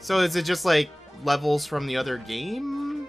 So is it just like levels from the other game?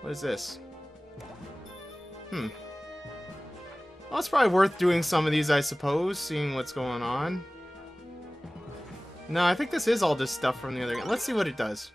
What is this? Hmm. Well, it's probably worth doing some of these, I suppose, seeing what's going on. No, I think this is all just stuff from the other game. Let's see what it does.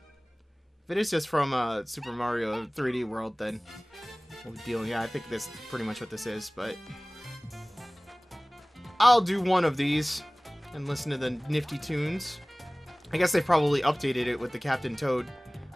If it is just from uh, Super Mario 3D World, then we'll deal. Yeah, I think that's pretty much what this is, but... I'll do one of these and listen to the nifty tunes. I guess they probably updated it with the Captain Toad,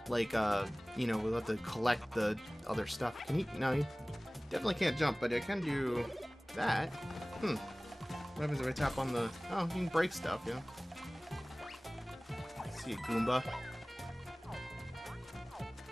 like, uh, you know, we'll have to collect the other stuff. Can he? No, he definitely can't jump, but it can do that. Hmm. What happens if I tap on the... Oh, you can break stuff, yeah. See a Goomba.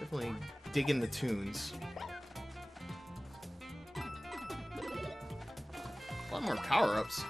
Definitely digging the tunes. A lot more power-ups.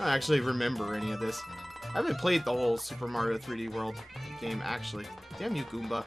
I don't actually remember any of this. I haven't played the whole Super Mario 3D World game, actually. Damn you, Goomba.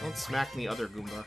Don't smack me, other Goomba.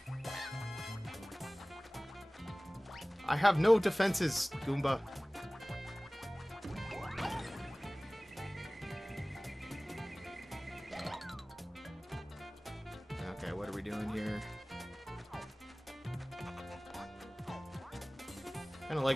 I have no defenses, Goomba.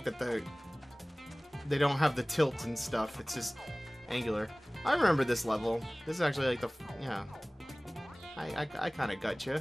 Like that the they don't have the tilt and stuff. It's just angular. I remember this level. This is actually like the yeah. I I, I kind of got you.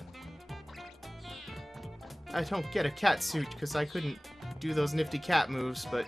I don't get a cat suit because I couldn't do those nifty cat moves, but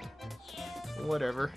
whatever.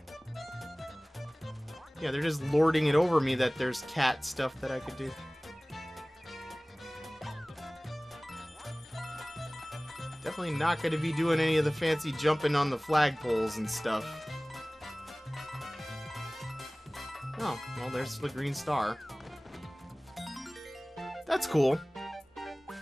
Yeah, they're just lording it over me that there's cat stuff that I could do. Definitely not going to be doing any of the fancy jumping on the flagpoles and stuff. Oh, well, there's the green star. That's cool.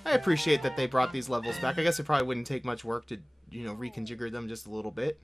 I appreciate that they brought these levels back. I guess it probably wouldn't take much work to, you know, reconfigure them just a little bit.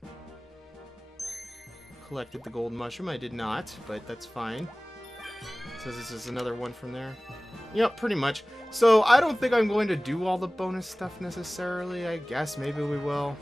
Collected the golden mushroom. I did not, but that's fine. Says this is another one from there. Yep, pretty much. So I don't think I'm going to do all the bonus stuff necessarily. I guess maybe we will.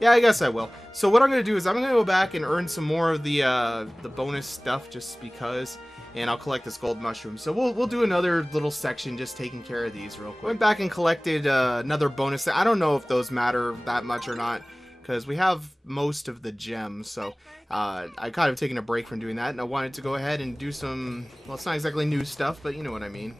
Yeah, I guess I will. So what I'm going to do is I'm going to go back and earn some more of the uh, the bonus stuff just because, and I'll collect this gold mushroom. So we'll, we'll do another little section just taking care of these real quick. Went back and collected uh, another bonus. I don't know if those matter that much or not because we have most of the gems. So uh, I kind of taken a break from doing that, and I wanted to go ahead and do some. Well, it's not exactly new stuff, but you know what I mean.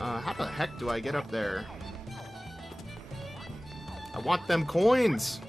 Uh, how the heck do I get up there? I want them coins!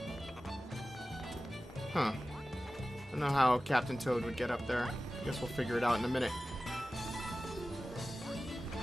Huh. I don't know how Captain Toad would get up there. I guess we'll figure it out in a minute.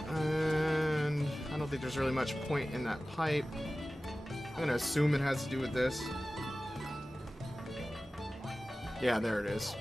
And I don't think there's really much point in that pipe. I'm gonna assume it has to do with this. Yeah, there it is.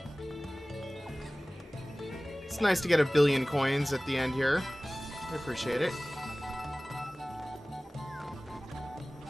It's nice to get a billion coins at the end here. I appreciate it.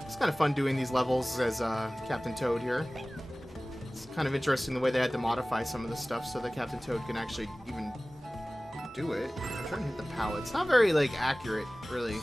It's kind of fun doing these levels as uh, Captain Toad here. It's kind of interesting the way they had to modify some of the stuff so that Captain Toad can actually even do it. I'm trying to hit the pallet. It's not very, like, accurate, really,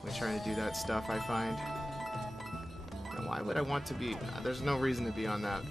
when trying to do that stuff, I find. And why would I want to be... There's no reason to be on that.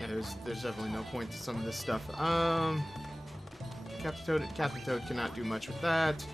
Yeah, there's, there's definitely no point to some of this stuff. Um... Captain Toad, Captain Toad cannot do much with that.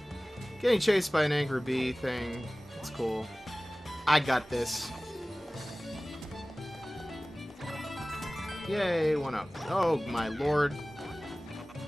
Getting chased by an angry bee thing. It's cool. I got this. Yay, one up. Oh my lord.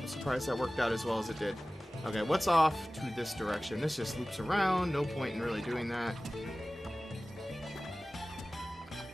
I'm surprised that worked out as well as it did. Okay, what's off to this direction? This just loops around. No point in really doing that.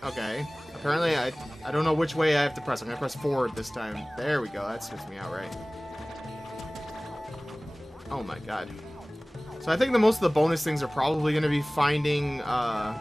Okay. Apparently, I I don't know which way I have to press. I'm going to press forward this time. There we go. That suits me out right. Oh my god. So I think the most of the bonus things are probably going to be finding uh,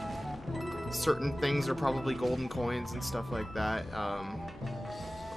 certain things are probably golden coins and stuff like that. Um,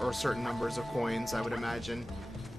or certain numbers of coins, I would imagine.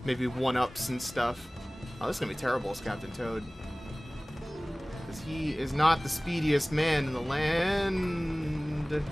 Maybe one-ups and stuff. Oh, this is going to be terrible as Captain Toad. Because he is not the speediest man in the land.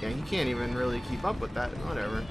Yeah, you can't even really keep up with that. Whatever.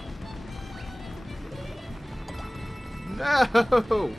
No!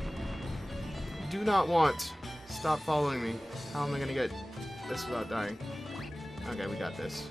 Do not want. Stop following me. How am I gonna get this without dying? Okay, we got this.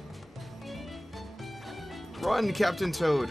Run, Captain Toad!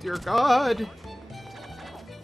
Dear God!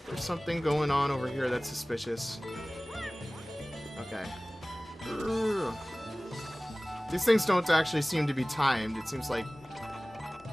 There's something going on over here that's suspicious. Okay. These things don't actually seem to be timed. It seems like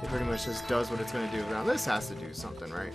it pretty much just does what it's going to do. Now this has to do something, right?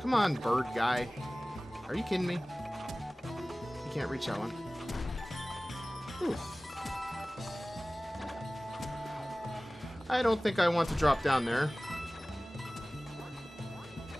Come on, bird guy. Are you kidding me? You can't reach that one. Ooh. I don't think I want to drop down there.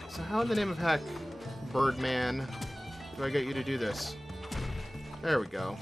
So how in the name of heck, Birdman, do I get you to do this? There we go.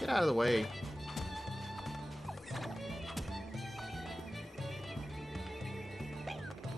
Get out of the way.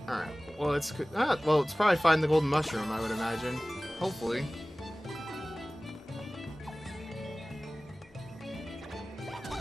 Alright. Well, it's ah, well, it's probably find the golden mushroom, I would imagine. Hopefully.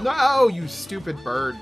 No, you stupid bird.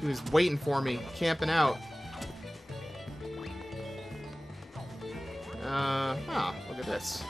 He was waiting for me, camping out. Uh, ah, look at this.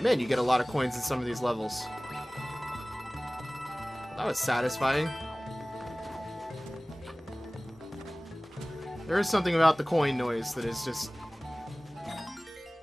Man, you get a lot of coins in some of these levels. That was satisfying. There is something about the coin noise that is just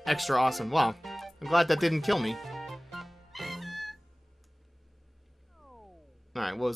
extra awesome. Wow. I'm glad that didn't kill me.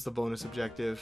Was the bonus objective?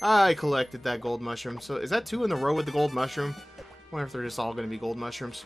I collected that gold mushroom. So is that two in the row with the gold mushroom? I wonder if they're just all going to be gold mushrooms.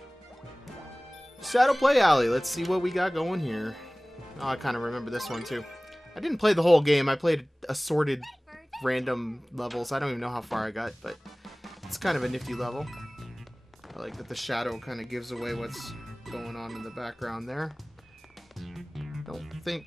Shadow Play Alley. Let's see what we got going here. Oh, I kind of remember this one too. I didn't play the whole game. I played assorted random levels. I don't even know how far I got, but it's kind of a nifty level. I like that the shadow kind of gives away what's going on in the background there. Don't think...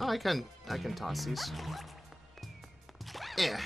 Oh, I can, I can toss these. Yeah.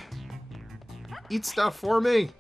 Eat stuff for me!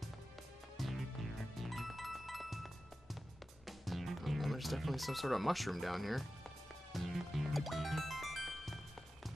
Oh, there's definitely some sort of mushroom down here.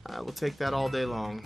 I will take that all day long.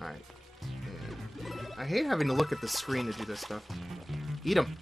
Alright. I hate having to look at the screen to do this stuff. Eat them!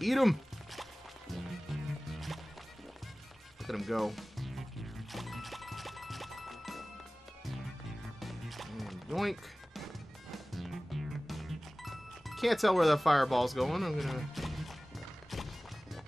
Eat them! Let at him go. Yoink. Can't tell where that fireball's going. I'm gonna...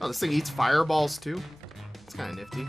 Oh, this thing eats fireballs too? It's kind of nifty.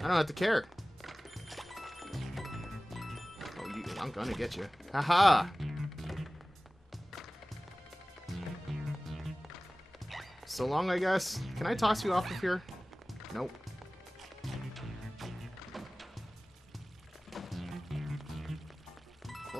I don't have to care. Oh, you, I'm gonna get you. Haha! So long, I guess. Can I toss you off of here? Nope.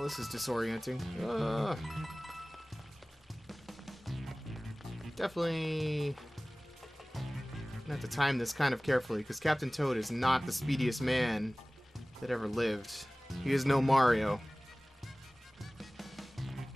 This is disorienting. Uh, definitely have to time this kind of carefully, because Captain Toad is not the speediest man that ever lived. He is no Mario.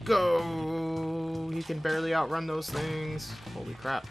Go! He can barely outrun those things. Holy crap.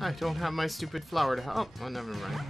I don't have my stupid flower to help. Oh, never mind.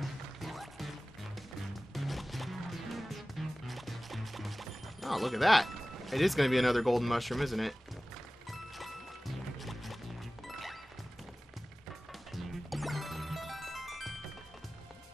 Oh, look at that. It is going to be another golden mushroom, isn't it?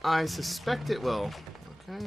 I suspect it will. Okay.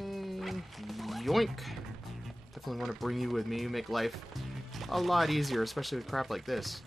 Yoink. Definitely want to bring you with me. You make life a lot easier, especially with crap like this.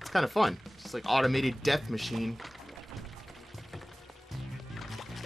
It's kind of fun. It's like automated death machine.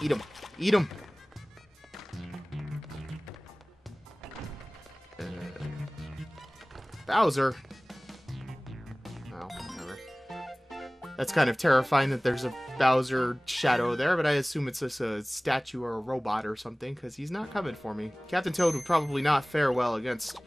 Eat him. Eat him. Uh, Bowser. That's kind of terrifying that there's a Bowser shadow there, but I assume it's just a statue or a robot or something, because he's not coming for me. Captain Toad would probably not fare well against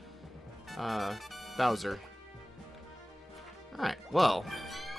uh, Bowser. Alright, well,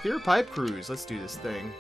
clear pipe cruise. Let's do this thing.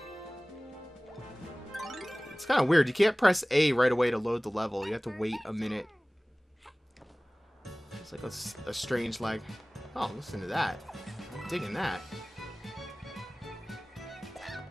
Kind of weird. You can't press A right away to load the level. You have to wait a minute. It's like a, a strange lag. Oh, listen to that. I'm digging that.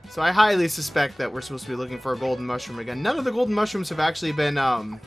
So I highly suspect that we're supposed to be looking for a golden mushroom again. None of the golden mushrooms have actually been, um,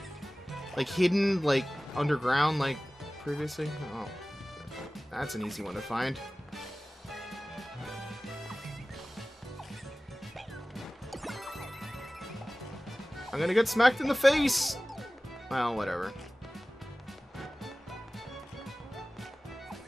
like, hidden, like, underground, like, previously. Oh, that's an easy one to find. I'm gonna get smacked in the face! Well, whatever.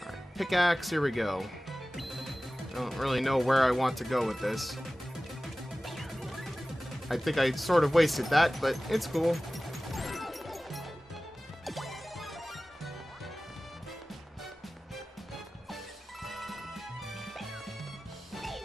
Alright, pickaxe, here we go. I don't really know where I want to go with this. I think I sort of wasted that, but it's cool.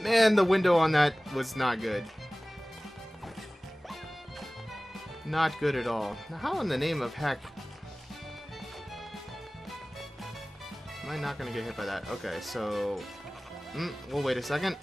Man, the window on that was not good. Not good at all. Now, how in the name of heck... Am I not going to get hit by that? Okay, so... Mm, we'll wait a second.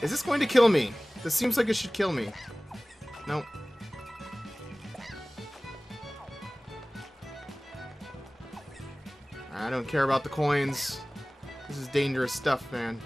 Is this going to kill me? This seems like it should kill me. Nope. I don't care about the coins. This is dangerous stuff, man.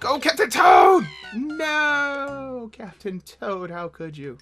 Go, Captain Toad! No! Captain Toad, how could you?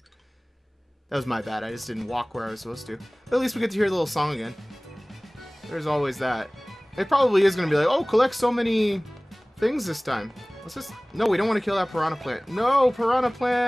That was my bad. I just didn't walk where I was supposed to. But at least we get to hear the little song again. There's always that. It probably is going to be like, oh, collect so many things this time. What's this? No, we don't want to kill that piranha plant. No, piranha plant!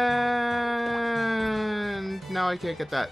Now I can't get that.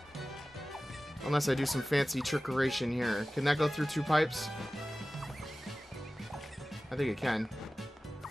Unless I do some fancy trickeration here. Can that go through two pipes? I think it can.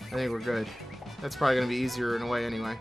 I think we're good. That's probably going to be easier in a way anyway.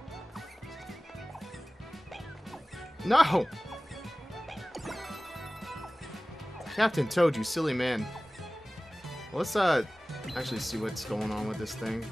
No! Captain Toad, you silly man. Let's, uh, actually see what's going on with this thing.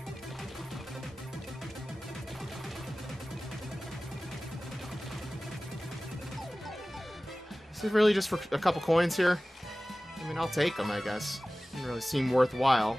Is it really just for a couple coins here? I mean, I'll take them, I guess. Doesn't really seem worthwhile.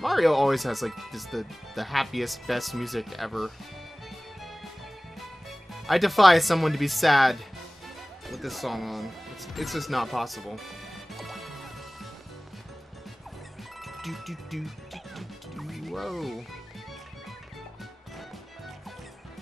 Mario always has, like, just the, the happiest, best music ever. I defy someone to be sad with this song on. It's, it's just not possible. Do, do, do, Whoa.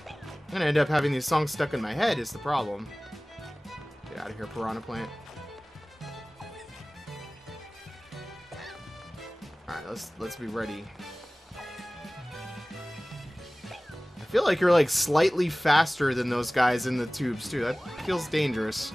I'm gonna end up having these songs stuck in my head is the problem. Get out of here, Piranha Plant. Alright, let's let's be ready. Feel like you're like slightly faster than those guys in the tubes too. That feels dangerous.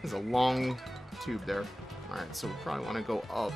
There's a long tube there. Alright, so we probably want to go up.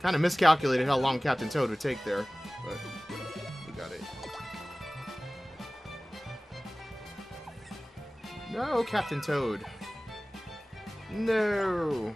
Kind of miscalculated how long Captain Toad would take there, but we got it. No, Captain Toad. No.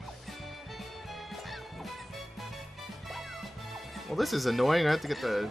Well, this is annoying. I have to get the...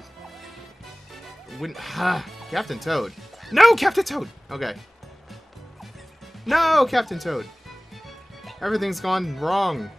Win ha! Captain Toad. No, Captain Toad! Okay. No, Captain Toad! Everything's gone wrong.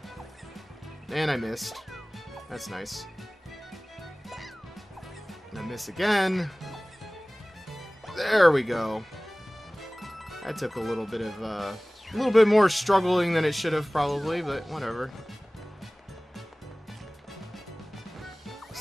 And I missed. That's nice. And I miss again. There we go. That took a little bit of, uh, a little bit more struggling than it should have probably, but whatever.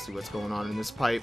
See what's going on in this pipe.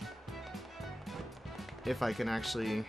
If I can actually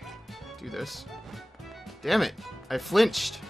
do this. Damn it! I flinched!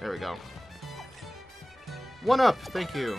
There we go. One up! Thank you.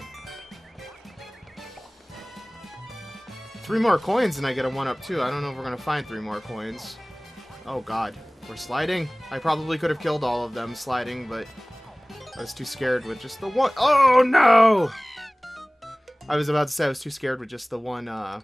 Three more coins and I get a one up too. I don't know if we're gonna find three more coins. Oh god. We're sliding. I probably could have killed all of them sliding, but I was too scared with just the one. Oh no! I was about to say I was too scared with just the one, uh,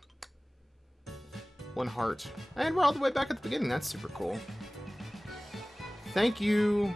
one heart. And we're all the way back at the beginning. That's super cool. Thank you.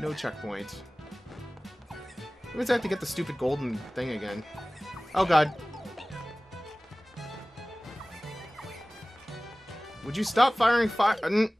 No checkpoint. Maybe I have to get the stupid golden thing again. Oh god. Would you stop firing fire? Mm.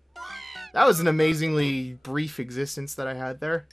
That was an amazingly brief existence that I had there.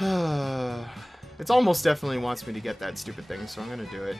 it's almost definitely wants me to get that stupid thing, so I'm gonna do it.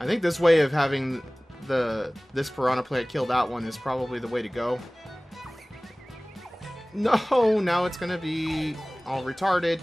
I think this way of having the this piranha plant kill that one is probably the way to go. No, now it's gonna be all retarded.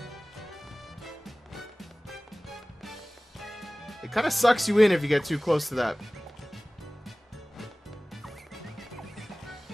It kind of sucks you in if you get too close to that.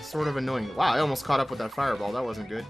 Sort of annoying. Wow, I almost caught up with that fireball. That wasn't good.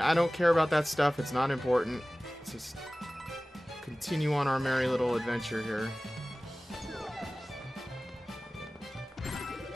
I don't care about that stuff. It's not important. Let's just continue on our merry little adventure here.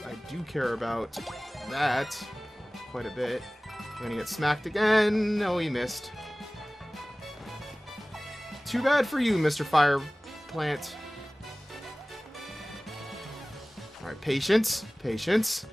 I do care about that quite a bit. I'm gonna get smacked again. No, he missed. Too bad for you, Mr. Fire Plant. Alright, patience. Patience.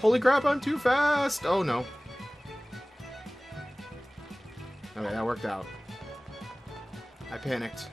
Holy crap, I'm too fast! Oh no. Okay, that worked out. I panicked.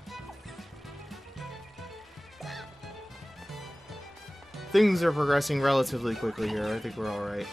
Things are progressing relatively quickly here. I think we're alright.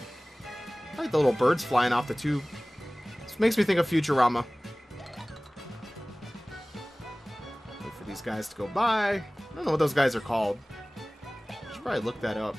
I like the little birds flying off the tube. This makes me think of Futurama. Wait for these guys to go by. I don't know what those guys are called. I should probably look that up.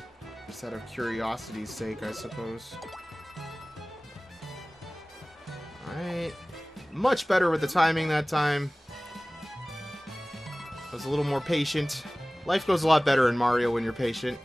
Just out of curiosity's sake, I suppose. Alright. Much better with the timing that time. I was a little more patient. Life goes a lot better in Mario when you're patient.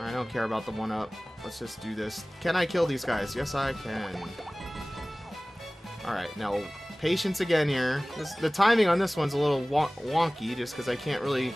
I don't care about the one-up. Let's just do this. Can I kill these guys? Yes, I can. Alright, now, patience again here. This, the timing on this one's a little won wonky, just because I can't really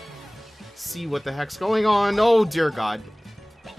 see what the heck's going on. Oh, dear God.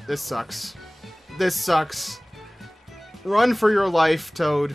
This sucks. This sucks. Run for your life, Toad.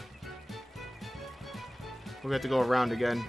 We have to go around again.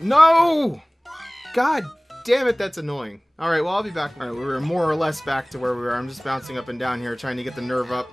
No! God damn it, that's annoying. Alright, well, I'll be back. Alright, we were more or less back to where we were. I'm just bouncing up and down here, trying to get the nerve up.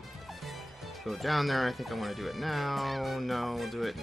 Let's go down there. I think I want to do it now. No, we'll do it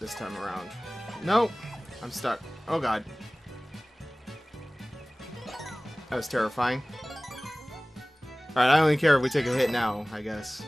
this time around. Nope. I'm stuck. Oh, God. That was terrifying. Alright, I only care if we take a hit now, I guess.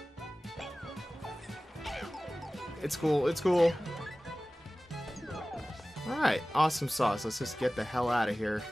It's cool, it's cool. Alright, awesome sauce. Let's just get the hell out of here.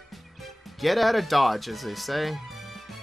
Get out of Dodge, as they say.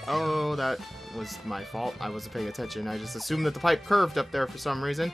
Oh, that was my fault. I wasn't paying attention. I just assumed that the pipe curved up there for some reason.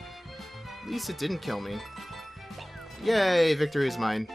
At least it didn't kill me. Yay, victory is mine.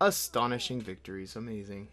Astonishing victories. Amazing.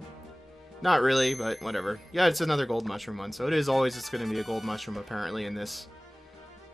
Not really, but whatever. Yeah, it's another gold mushroom one, so it is always just going to be a gold mushroom apparently in this.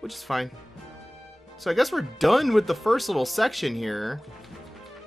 Which is fine. So I guess we're done with the first little section here.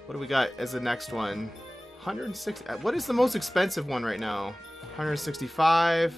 What do we got as the next one? 106. Uh, what is the most expensive one right now? 165.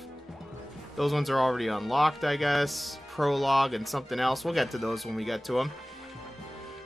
Those ones are already unlocked, I guess. Prologue and something else. We'll get to those when we get to them.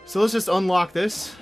So let's just unlock this.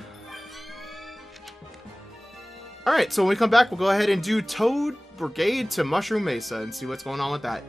Alright, so when we come back, we'll go ahead and do Toad Brigade to Mushroom Mesa and see what's going on with that.